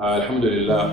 الحمد لله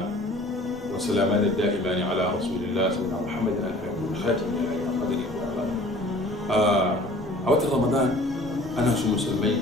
والسلامان الدائمان على رسول الله سيدنا محمد الخاتم الى محمد a watan ramadan ana su musulmai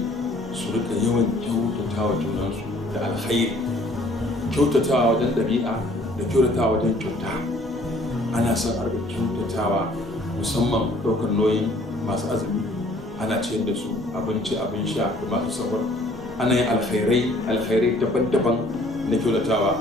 su rika yawan kyautatawa junansu da alkhairi kyautatawa wajen ɗabi'a da kyautatawa wajen kyauta ana son a rika kyautatawa musamman ɗaukar nauyin masu azumi ana ciyar da su abinci abin sha da masu safar ana yin alkhairai alkhairai daban-daban na kyautatawa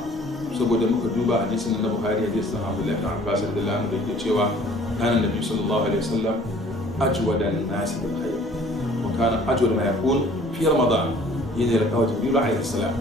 saboda muka duba hadisin na buhari hadisin abdullahi ibn abbas radiyallahu anhu da yake cewa kana nabi sallallahu alaihi wasallam ajwada an-nas bil khair wa kana ajwada ma yakun fi ramadan yana da kawo jibril alaihi salam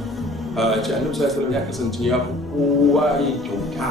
a ce annabi sallallahu alaihi wasallam ya kasance ya fi kowa yin kyauta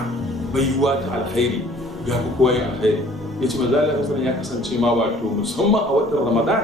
baiwa ta alkhairi ya fi kowa yin alkhairi ya ce manzo Allah ya kasance ma wato musamman a watan ramadan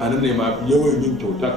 a nan ne ma yawan yin kyauta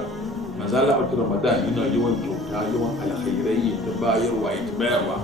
manzo Allah a watan ramadan yana yawan kyauta yawan alkhairai da bayarwa ya bayarwa.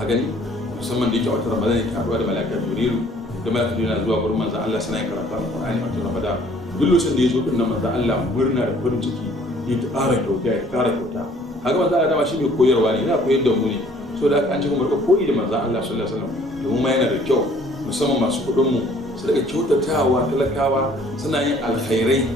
A gani? Musamman da yake a watan ramadan yake haɗuwa da malakar jibrilu da malakar jibrilu na zuwa gurin manzo Allah suna yin karatu alqur'ani a watan ramadan. Duk lokacin da ya zo ɗin nan manzo Allah murna da farin ciki ya ƙara kyauta ya ƙara kyauta. Haka manzo Allah dama shi mai koyarwa ne yana koyar da mu ne. So da an ci kuma riƙa koyi da manzo Allah sallallahu alaihi wasallam domin ma yana da kyau musamman masu kuɗin mu su daga kyautatawa talakawa suna yin alkhairai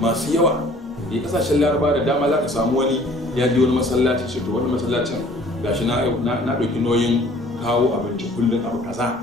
masu yawa. A ƙasashen laraba da dama za ka samu wani ya je wani masallaci ce to wani masallacin gashi na na ɗauki nauyin kawo abinci kullum abu kaza.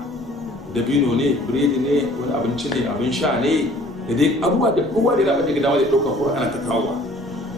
Dabino ne biredi ne wani abinci ne abin sha ne da dai abubuwa da kowa da ya ga dama da ɗaukar kuma ana ta kawowa.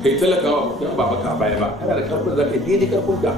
Kai talakawa ba kai ba baka baya ba kana da ƙarfin za ka yi daidai ƙarfin ka.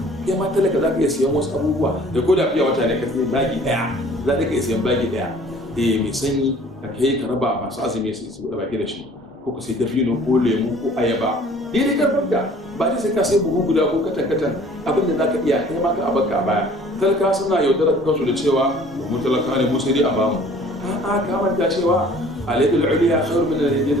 Kai ma talaka za ka iya siyan wasu abubuwa da ko da fiye wata ne ka siyan bagi ɗaya za ka iya siyan bagi ɗaya. Eh mai sanyi ka kai ka raba masu azumi su su baki da shi. Ko ka sai dafino ko lemu ko ayaba. Daidai ƙarfin ka ba sai ka sai buhu guda ko katan katan abin da za ka iya kai ma ka abaka baya. Talaka suna yaudarar kansu da cewa mu talaka ne mu sai dai a ba mu a'a ka manta cewa alaidul uliya khairu min alaidil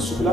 sufla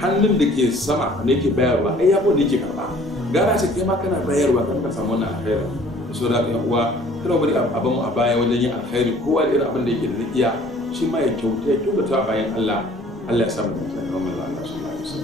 hannun da ke sama ne ke bayarwa ai ya da yake karɓa gara ce kai ma kana bayarwa kan ka samu wannan alkhairi so da yan uwa kana bari abin a baya wajen yin alkhairi kowa da irin abin da yake da iya shi ma ya kyauta ya kyautata bayan Allah. Allah ya samu da Allah alaihi wasallam